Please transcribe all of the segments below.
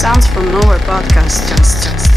Sounds from Nowhere podcast. Just, just.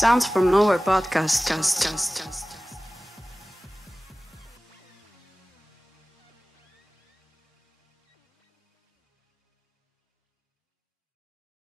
Sounds from Nowhere podcast. Just, just.